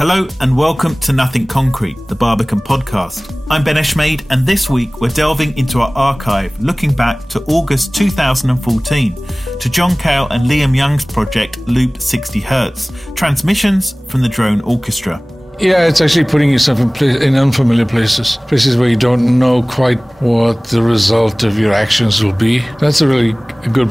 Hello and welcome to Nothing Concrete, the Barbican podcast. I'm Ben Eshmade, and this week we're delving into our archive, looking back to August 2014 to John Cale and Liam Young's project Loop 60 Hz, transmissions from the Drone Orchestra. Yeah, it's actually putting yourself in, in unfamiliar places, places where you don't know quite what the result of your actions will be. That's a really good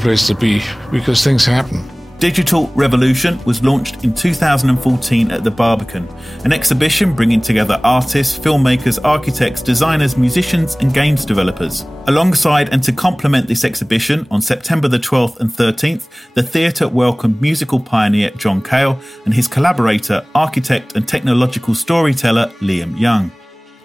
place to be because things happen. Digital Revolution was launched in 2014 at the Barbican, an exhibition bringing together artists, filmmakers, architects, designers, musicians, and games developers. Alongside and to complement this exhibition, on September the 12th and 13th, the theatre welcomed musical pioneer John Cale and his collaborator, architect, and technological storyteller Liam Young.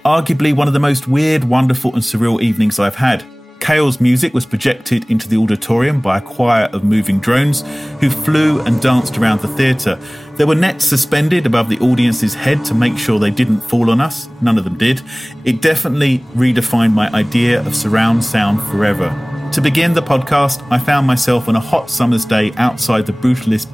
Arguably one of the most weird, wonderful, and surreal evenings I've had. Cale's music was projected into the auditorium by a choir of moving drones who flew and danced around the theatre. There were nets suspended above the audience's head to make sure they didn't fall on us. None of them did. It definitely redefined my idea of surround sound forever. To begin the podcast, I found myself on a hot summer's day outside the Brutalist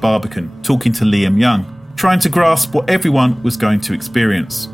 Barbican, talking to Liam Young, trying to grasp what everyone was going to experience.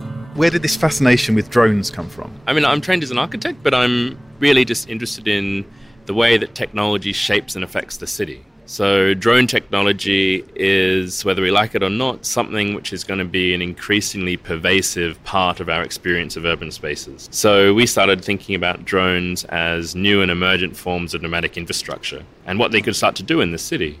Where did this fascination with drones come from? I mean, I'm trained as an architect, but I'm really just interested in the way that technology shapes and affects the city. So, drone technology is, whether we like it or not, something which is going to be an increasingly pervasive part of our experience of urban spaces. So, we started thinking about drones as new and emergent forms of nomadic infrastructure and what they could start to do in the city.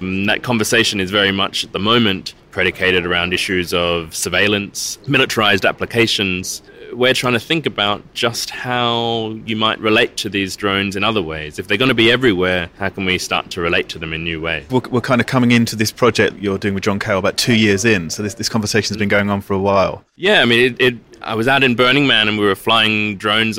And that conversation is very much at the moment predicated around issues of surveillance, militarized applications. We're trying to think about just how you might relate to these drones in other ways. If they're going to be everywhere, how can we start to relate to them in new ways? We're, we're kind of coming into this project you're doing with John Cale about two years in, so this, this conversation has been going on for a while. Yeah, I mean, it, it, I was out in Burning Man and we were flying drones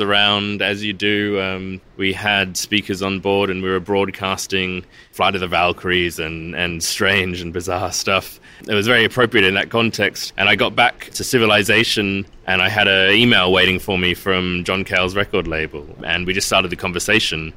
around as you do. Um, we had speakers on board and we were broadcasting Flight of the Valkyries and, and strange and bizarre stuff. It was very appropriate in that context. And I got back to Civilization and I had an email waiting for me from John Cale's record label. And we just started the conversation.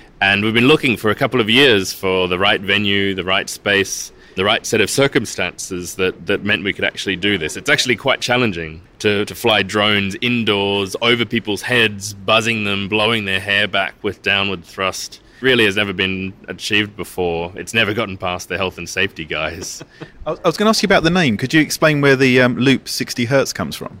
And we've been looking for a couple of years for the right venue, the right space, the right set of circumstances that, that meant we could actually do this. It's actually quite challenging to, to fly drones indoors over people's heads, buzzing them, blowing their hair back with downward thrust. Really has never been achieved before. It's never gotten past the health and safety guys. I was, going to ask you about the name. Could you explain where the um, loop 60 hertz comes from?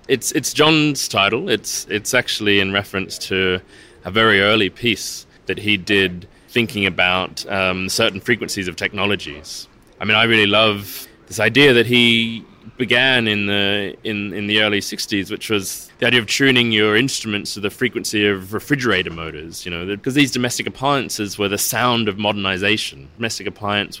It's it's John's title. It's it's actually in reference to a very early piece that he did thinking about um, certain frequencies of technologies. I mean, I really love this idea that he began in the in, in the early 60s, which was the idea of tuning your instruments to the frequency of refrigerator motors. You know, because these domestic appliances were the sound of modernization. Domestic appliance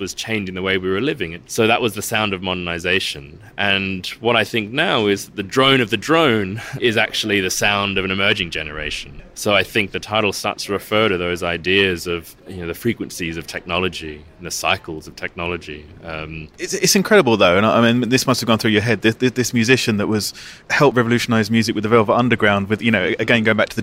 was changing the way we were living, so that was the sound of modernization. And what I think now is the drone of the drone is actually the sound of an emerging generation. So I think the title starts to refer to those ideas of you know the frequencies of technology and the cycles of technology. Um, It's, it's incredible though, and I mean, this must have gone through your head. This, this, musician that was helped revolutionise music with the Velvet Underground, with you know, again going back to the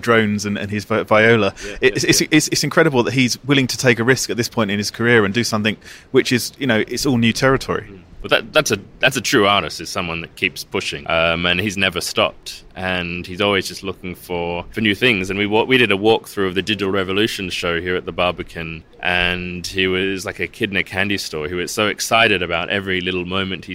drones and, and his vi- viola. it's, it's, it's, it's incredible that he's willing to take a risk at this point in his career and do something which is, you know, it's all new territory. Hmm. But that, that's a that's a true artist is someone that keeps pushing, um, and he's never stopped, and he's always just looking for, for new things. And we we did a walkthrough of the Digital Revolution show here at the Barbican, and he was like a kid in a candy store. He was so excited about every little moment he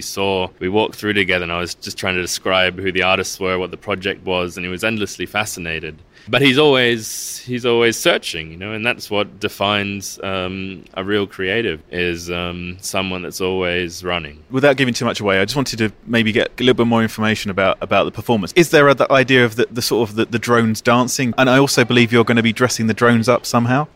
saw. We walked through together, and I was just trying to describe who the artists were, what the project was, and he was endlessly fascinated but he's always he's always searching, you know, and that's what defines um, a real creative is um, someone that's always running. Without giving too much away, I just wanted to maybe get a little bit more information about about the performance. Is there the idea of the, the sort of the, the drones dancing? And I also believe you're going to be dressing the drones up somehow.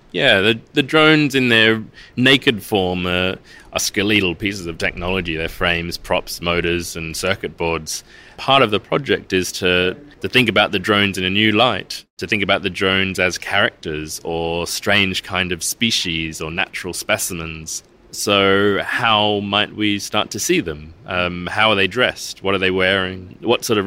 Yeah, the the drones in their naked form are, are skeletal pieces of technology. Their frames, props, motors, and circuit boards. Part of the project is to to think about the drones in a new light, to think about the drones as characters or strange kind of species or natural specimens. So, how might we start to see them? Um, how are they dressed? What are they wearing? What sort of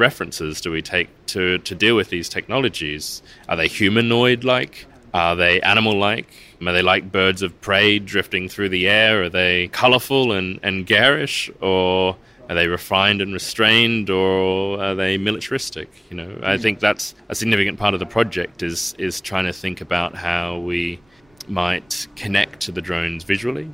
references do we take to, to deal with these technologies? Are they humanoid like? Are they animal like? Are they like birds of prey drifting through the air? Are they colorful and, and garish? Or are they refined and restrained, or are they militaristic? You know, I think that's a significant part of the project is is trying to think about how we might connect to the drones visually.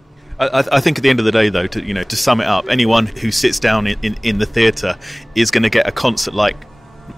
I, I, think at the end of the day, though, to you know, to sum it up, anyone who sits down in, in, in the theatre is going to get a concert like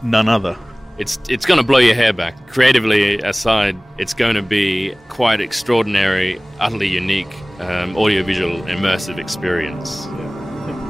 none other. It's it's going to blow your hair back. Creatively aside, it's going to be quite extraordinary, utterly unique, um, audiovisual, immersive experience.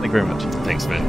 Thank you very much. Thanks, man.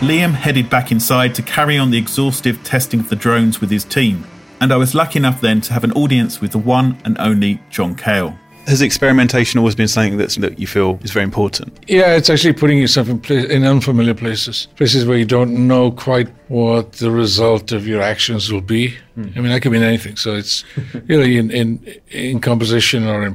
Liam headed back inside to carry on the exhaustive testing of the drones with his team, and I was lucky enough then to have an audience with the one and only John Cale has experimentation always been something that's, that you feel is very important? Yeah, it's actually putting yourself in, place, in unfamiliar places, places where you don't know quite what the result of your actions will be. Mm. I mean, that could mean anything. So it's really in, in, in composition or in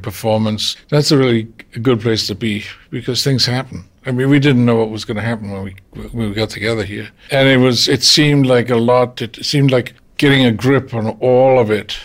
performance. That's a really good place to be because things happen. I mean, we didn't know what was going to happen when we when we got together here, and it was. It seemed like a lot. It seemed like getting a grip on all of it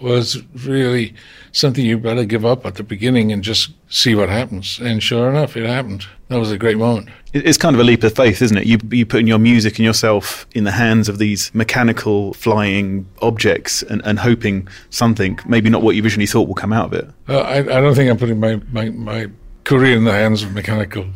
was really something you better give up at the beginning and just see what happens. And sure enough, it happened. That was a great moment. It's kind of a leap of faith, isn't it? You you putting your music and yourself in the hands of these mechanical flying objects and, and hoping something, maybe not what you originally thought, will come out of it. Uh, I, I don't think I'm putting my, my, my career in the hands of mechanical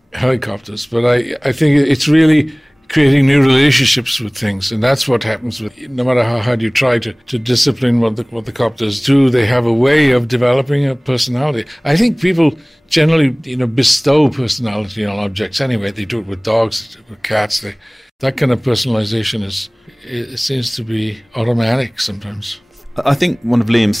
helicopters, but I, I think it's really creating new relationships with things. And that's what happens with, no matter how hard you try to, to discipline what the, what the copters do, they have a way of developing a personality. I think people generally, you know, bestow personality on objects anyway. They do it with dogs, with cats. They, that kind of personalization is, it seems to be automatic sometimes. I think one of Liam's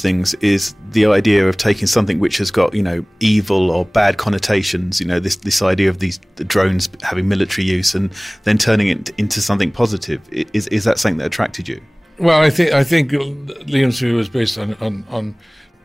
things is the idea of taking something which has got you know evil or bad connotations. You know this this idea of these the drones having military use and then turning it into something positive. Is is that something that attracted you? Well, I think I think Liam's view is based on on, on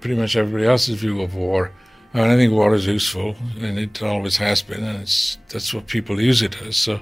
pretty much everybody else's view of war. And I think war is useful, and it always has been, and it's that's what people use it as. So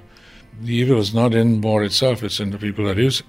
the evil is not in war itself; it's in the people that use it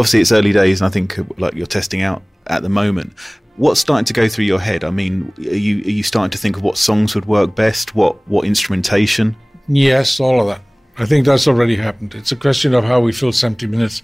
obviously it's early days, and I think like you're testing out at the moment. What's starting to go through your head? I mean, are you are you starting to think of what songs would work best? What what instrumentation? Yes, all of that. I think that's already happened. It's a question of how we fill 70 minutes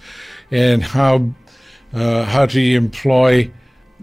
and how uh, how to employ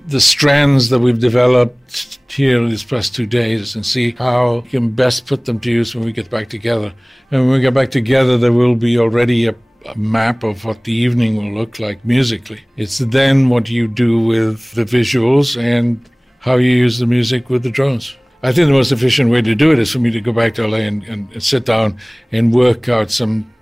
the strands that we've developed here in these past two days and see how we can best put them to use when we get back together. And when we get back together, there will be already a a map of what the evening will look like musically. It's then what you do with the visuals and how you use the music with the drones. I think the most efficient way to do it is for me to go back to LA and, and, sit down and work out some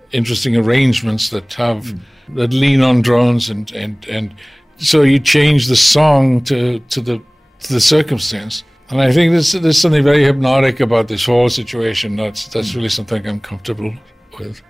interesting arrangements that have mm. that lean on drones and, and, and so you change the song to, to the to the circumstance. And I think there's, there's something very hypnotic about this whole situation. That's that's mm. really something I'm comfortable with.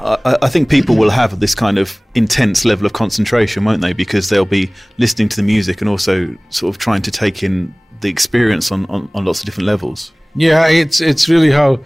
I, I, think people will have this kind of intense level of concentration, won't they? Because they'll be listening to the music and also sort of trying to take in the experience on, on, on lots of different levels. Yeah, it's it's really how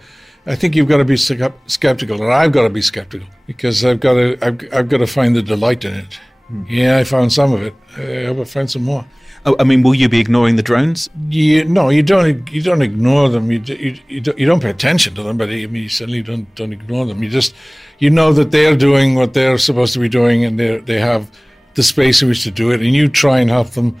I think you've got to be skeptical, and I've got to be skeptical because I've got to I've, I've got to find the delight in it. Hmm. Yeah, I found some of it. I hope I find some more. Oh, I mean, will you be ignoring the drones? You, no, you don't. You don't ignore them. You, you, you, don't, you don't pay attention to them, but I mean, you certainly don't don't ignore them. You just you know that they're doing what they're supposed to be doing, and they they have the space in which to do it, and you try and help them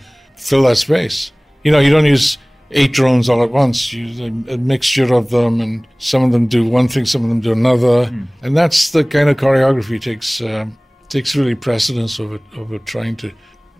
fill that space. You know, you don't use eight drones all at once. You use a, a, mixture of them, and some of them do one thing, some of them do another, mm. and that's the kind of choreography takes um, takes really precedence over over trying to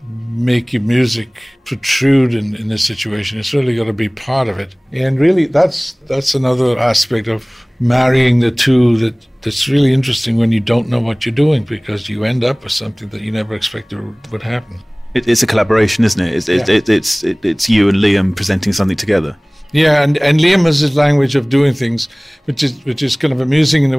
make your music protrude in, in this situation. It's really got to be part of it, and really that's that's another aspect of marrying the two that that's really interesting when you don't know what you're doing because you end up with something that you never expected would happen. It, it's a collaboration, isn't it? It's, yeah. it, it's it's you and Liam presenting something together. Yeah, and, and Liam has his language of doing things, which is which is kind of amusing in a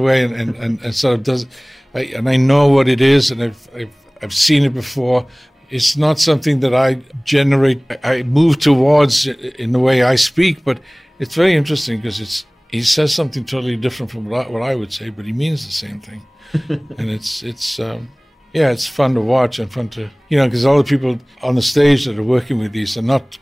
way, and, and, and, and sort of does. I, and I know what it is, and I've, I've I've seen it before. It's not something that I generate. I move towards in the way I speak, but it's very interesting because it's he says something totally different from what I, what I would say, but he means the same thing, and it's it's um, yeah, it's fun to watch and fun to, you know, because all the people on the stage that are working with these are not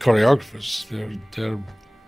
choreographers; they're they're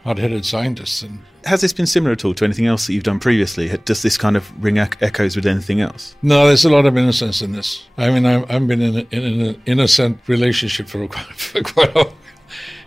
hot-headed scientists. And has this been similar at all to anything else that you've done previously? Does this kind of ring echoes with anything else? No, there's a lot of innocence in this. I mean, I've, I've been in, a, in an innocent relationship for quite, for quite a while,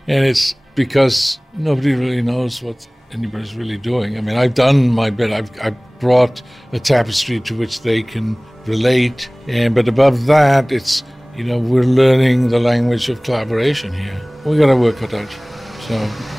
and it's because nobody really knows what anybody's really doing. I mean, I've done my bit. I've, I've brought a tapestry to which they can relate. And but above that, it's you know we're learning the language of collaboration here. We got to work it out. So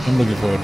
I'm looking forward.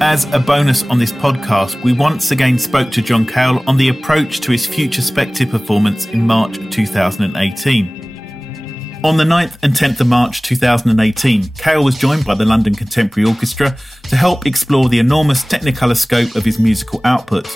As a bonus on this podcast, we once again spoke to John Cale on the approach to his Futurespective performance in March 2018. On the 9th and 10th of March 2018, Cale was joined by the London Contemporary Orchestra to help explore the enormous technicolor scope of his musical output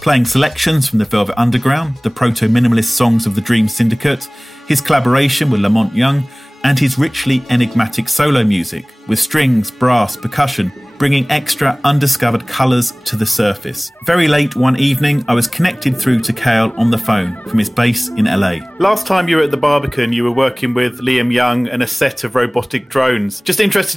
playing selections from the Velvet Underground, the proto minimalist songs of the Dream Syndicate, his collaboration with La Monte Young, and his richly enigmatic solo music, with strings, brass, percussion, bringing extra undiscovered colours to the surface. Very late one evening, I was connected through to Cale on the phone from his base in LA. Last time you were at the Barbican, you were working with Liam Young and a set of robotic drones. Just interested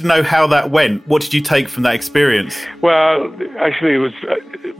to know how that went. What did you take from that experience? Well, actually, it was uh,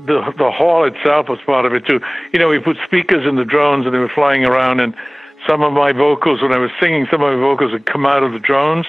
the the hall itself was part of it too. You know, we put speakers in the drones and they were flying around and some of my vocals when I was singing, some of my vocals would come out of the drones.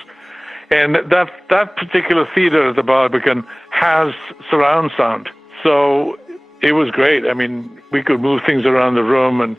And that that particular theater at the Barbican has surround sound, so it was great. I mean, we could move things around the room and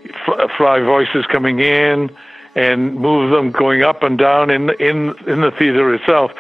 fly uh, voices coming in and move them going up and down in in in the theater itself.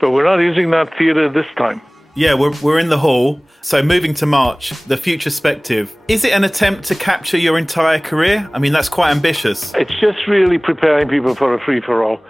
But we're not using that theater this time. Yeah, we're we're in the hall. So moving to March, the Futurespective. Is it an attempt to capture your entire career? I mean, that's quite ambitious. It's just really preparing people for a free for all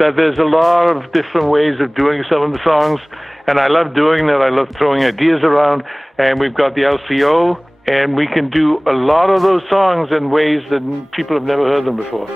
that there's a lot of different ways of doing some of the songs, and I love doing that. I love throwing ideas around, and we've got the LCO, and we can do a lot of those songs in ways that people have never heard them before.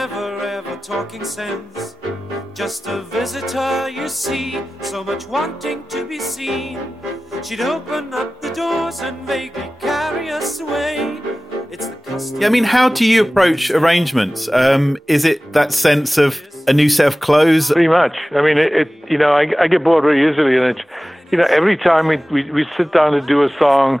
So much wanting to be seen. She'd open up the doors and vaguely carry us away. It's the custom. Yeah, I mean, how do you approach arrangements? Um, is it that sense of a new set of clothes? Pretty much. I mean, it, it you know, I, I, get bored very easily, and it's, you know, every time we, we, we sit down to do a song,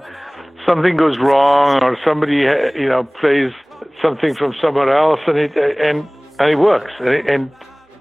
something goes wrong, or somebody, you know, plays something from somewhere else, and it, and and it works. And, it, and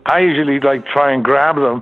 I usually like try and grab them,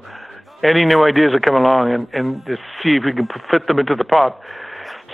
any new ideas that come along, and and just see if we can fit them into the pot.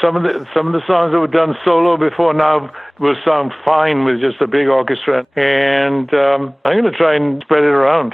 Some of the some of the songs that were done solo before now will sound fine with just a big orchestra, and um, I'm going to try and spread it around.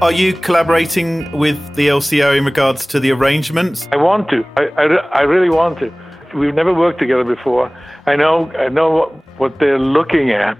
Are you collaborating with the LCO in regards to the arrangements? I want to. I, I, I really want to. we've never worked together before. I know I know what, what they're looking at.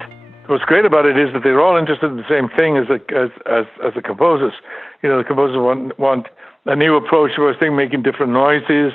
What's great about it is that they're all interested in the same thing as the as as, as the composers. You know, the composers want want a new approach to thing, making different noises,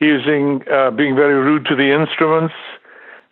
using uh, being very rude to the instruments.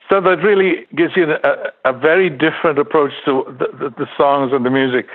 So that really gives you a, a very different approach to the, the, the songs and the music,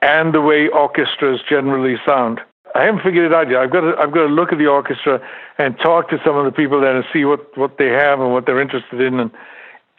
and the way orchestras generally sound. I haven't figured it out yet. I've got to I've got to look at the orchestra and talk to some of the people there and see what, what they have and what they're interested in, and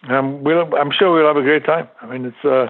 um, we'll, I'm sure we'll have a great time. I mean, it's uh,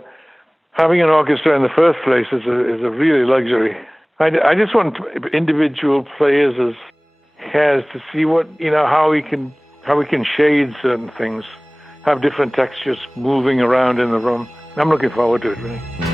having an orchestra in the first place is a is a really luxury. I, I just want individual players as has to see what you know how we can how we can shade certain things, have different textures moving around in the room. I'm looking forward to it really.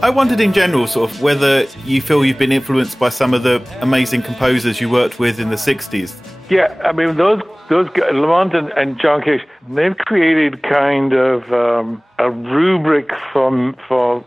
I wondered in general, sort of, whether you feel you've been influenced by some of the amazing composers you worked with in the 60s. Yeah, I mean, those, those La Monte and, and John Cage, they've created kind of um, a rubric for, for,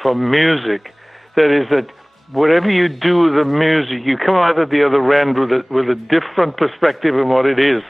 for music that is that whatever you do with the music, you come out at the other end with a, with a different perspective on what it is.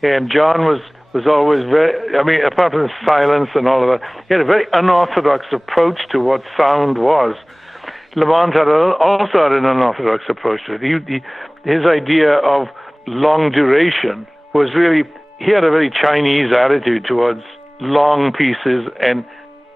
And John was was always very, I mean, apart from silence and all of that, he had a very unorthodox approach to what sound was. La Monte had a, also had an unorthodox approach to it. He, he, his idea of long duration was really, he had a very Chinese attitude towards long pieces and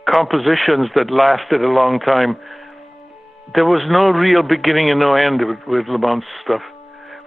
compositions that lasted a long time. There was no real beginning and no end with, with La Monte's stuff.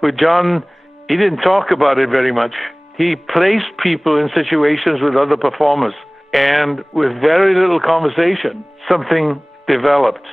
With John, he didn't talk about it very much he placed people in situations with other performers, and with very little conversation, something developed.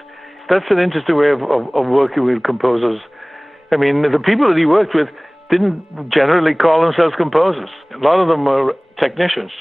That's an interesting way of, of, of working with composers. I mean, the people that he worked with didn't generally call themselves composers. A lot of them were technicians.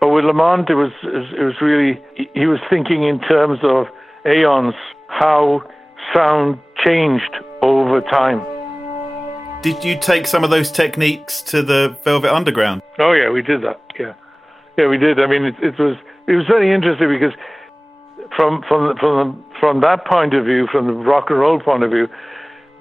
But with La Monte, it was it was really he was thinking in terms of aeons, how sound changed over time. Did you take some of those techniques to the Velvet Underground? Oh yeah, we did that. Yeah, yeah, we did. I mean, it, it was it was very interesting because from from from from that point of view, from the rock and roll point of view,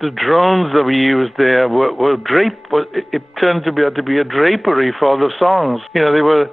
the drones that we used there were, were drape. It, it turned to be to be a drapery for the songs. You know, they were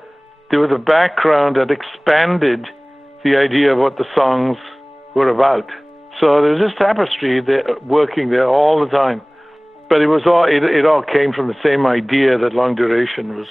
they were the background that expanded the idea of what the songs were about. So there was this tapestry there working there all the time but it was all it, it all came from the same idea that long duration was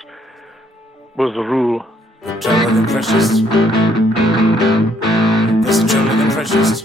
was the rule. Trouble in precious. There's a trouble in precious.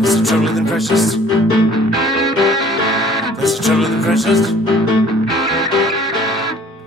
There's a trouble in precious. There's a trouble in precious.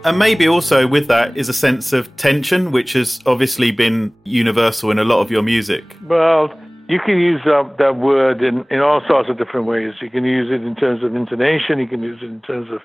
And maybe also with that is a sense of tension, which has obviously been universal in a lot of your music. Well, you can use that word in, in all sorts of different ways. You can use it in terms of intonation. You can use it in terms of,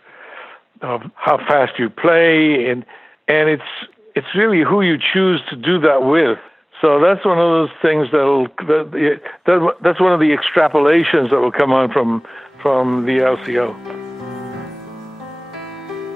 of how fast you play, and and it's it's really who you choose to do that with. So that's one of those things that'll that, that that's one of the extrapolations that will come on from from the LCO.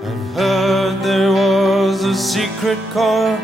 I've heard there was a secret chord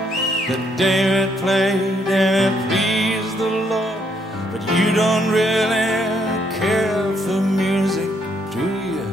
that David played and you don't really care for music, do you?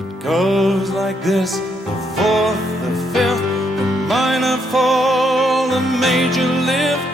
It goes like this the fourth, the fifth, the minor fall, the major lift,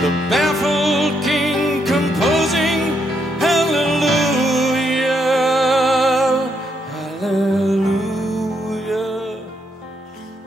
the baffled king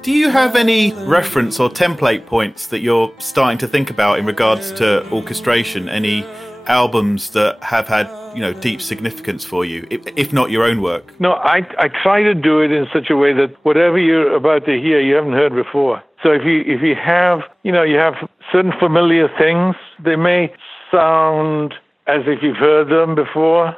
Do you have any reference or template points that you're starting to think about in regards to orchestration? Any albums that have had you know deep significance for you, if, not your own work? No, I I try to do it in such a way that whatever you're about to hear, you haven't heard before. So if you if you have you know you have certain familiar things, they may sound as if you've heard them before,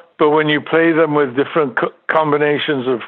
but when you play them with different co- combinations of,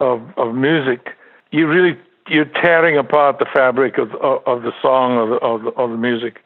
of, of music, you really you're tearing apart the fabric of, of, of the song or the, of the, of the music.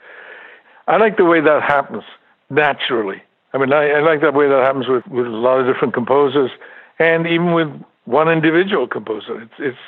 I like the way that happens naturally. I mean, I, I like that way that happens with, with a lot of different composers, and even with one individual composer. It's it's,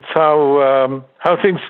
it's how um, how things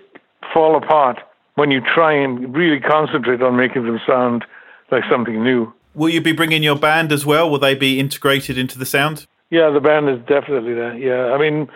fall apart when you try and really concentrate on making them sound like something new. Will you be bringing your band as well? Will they be integrated into the sound? Yeah, the band is definitely there. Yeah, I mean,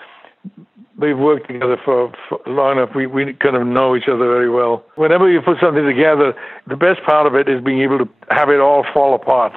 we've worked together for, for, long enough. We we kind of know each other very well. Whenever you put something together, the best part of it is being able to have it all fall apart,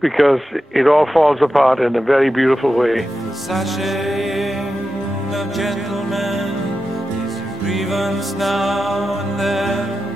because it all falls apart in a very beautiful way. Sashaying of gentlemen is your grievance now and then.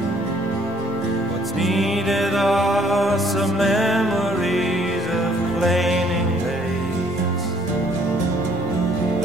What's needed are some memories of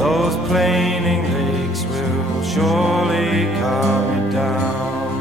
Those planing lakes will surely it down.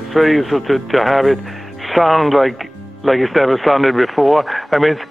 It's very useful to, to have it sound like like it's never sounded before. I mean, it's,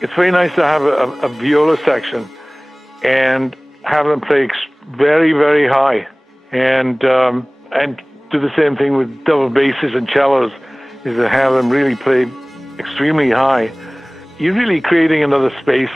it's very nice to have a, a, a viola section and have them play very, very high, and um, and do the same thing with double basses and cellos, is to have them really play extremely high. You're really creating another space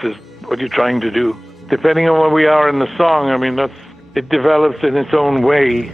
what you're trying to do. Depending on where we are in the song, I mean, that's it develops in its own way.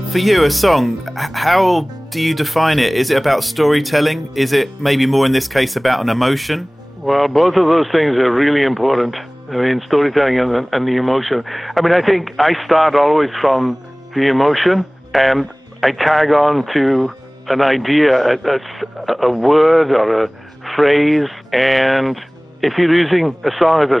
For you, a song, how do you define it? Is it about storytelling? Is it maybe more in this case about an emotion? Well, both of those things are really important. I mean, storytelling and, and the emotion. I mean, I think I start always from the emotion and I tag on to an idea, a, a, a word or a phrase. And if you're using a song as a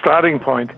starting point,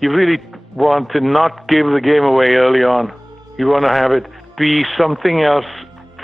you really want to not give the game away early on. You want to have it be something else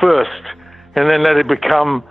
first and then let it become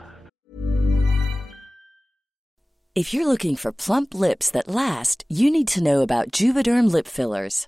If you're looking for plump lips that last, you need to know about Juvederm lip fillers.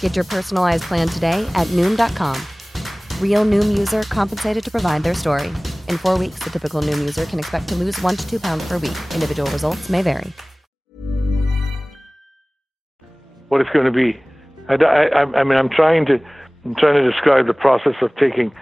Get your personalized plan today at Noom.com. Real Noom user compensated to provide their story. In four weeks, the typical Noom user can expect to lose one to two pounds per week. Individual results may vary. what it's going to be. I, I, I mean, I'm trying to I'm trying to describe the process of taking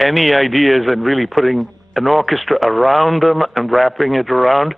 any ideas and really putting an orchestra around them and wrapping it around.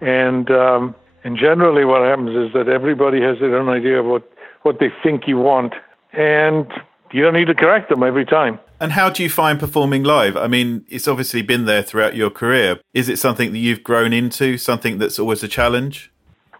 And um, and generally, what happens is that everybody has their own idea of what what they think you want, and you don't need to correct them every time. And how do you find performing live? I mean, it's obviously been there throughout your career. Is it something that you've grown into? Something that's always a challenge?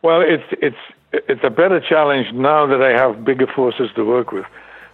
Well, it's it's it's a better challenge now that I have bigger forces to work with.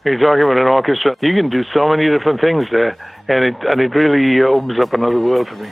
You're talking about an orchestra, you can do so many different things there, and it and it really opens up another world for me.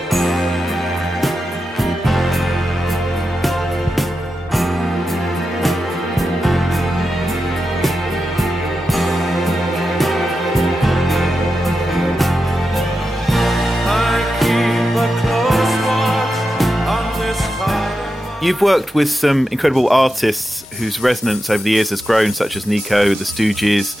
You've worked with some incredible artists whose resonance over the years has grown, such as Nico, The Stooges,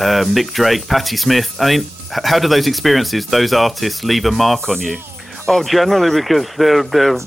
um, Nick Drake, Patti Smith. I mean, how do those experiences, those artists, leave a mark on you? Oh, generally because they're they're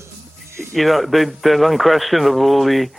you know they they're unquestionably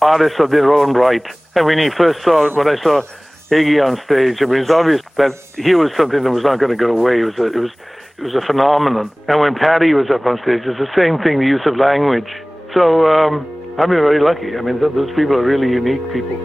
artists of their own right. And when he first saw when I saw Iggy on stage, I mean, it's obvious that he was something that was not going to go away. It was a, it was it was a phenomenon. And when Patti was up on stage, it's the same thing. The use of language so um, I've been very lucky. I mean, those people are really unique people.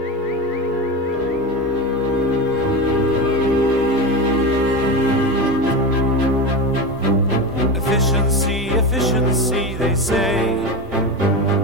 Efficiency, efficiency, they say.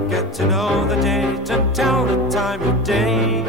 Get to know the date and tell the time of day.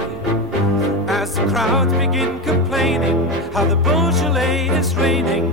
As the crowds begin complaining how the Beaujolais is raining,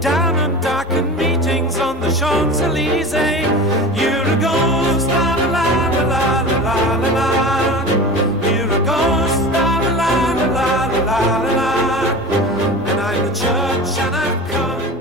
down and darkened meetings on the Champs Elysees. Year.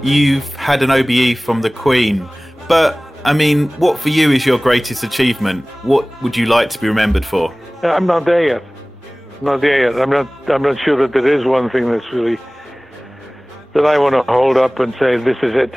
You've had an OBE from the Queen, but I mean, what for you is your greatest achievement? What would you like to be remembered for? I'm not there yet. Not there yet. I'm not. I'm not sure that there is one thing that's really that I want to hold up and say this is it.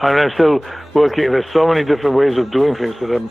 I mean, I'm still working. There's so many different ways of doing things that I'm.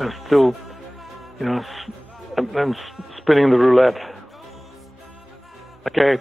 I'm still, you know, I'm, I'm spinning the roulette. Okay,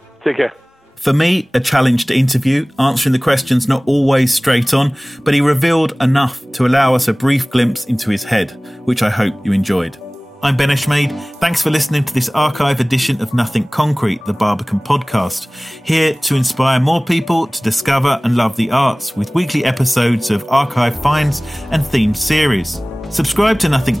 take care. For me, a challenge to interview, answering the questions not always straight on, but he revealed enough to allow us a brief glimpse into his head, which I hope you enjoyed. I'm Ben Eshmade. Thanks for listening to this archive edition of Nothing Concrete, the Barbican podcast. Here to inspire more people to discover and love the arts with weekly episodes of archive finds and themed series. Subscribe to Nothing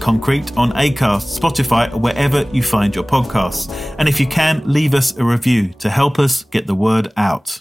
Concrete on Acast, Spotify, or wherever you find your podcasts. And if you can, leave us a review to help us get the word out.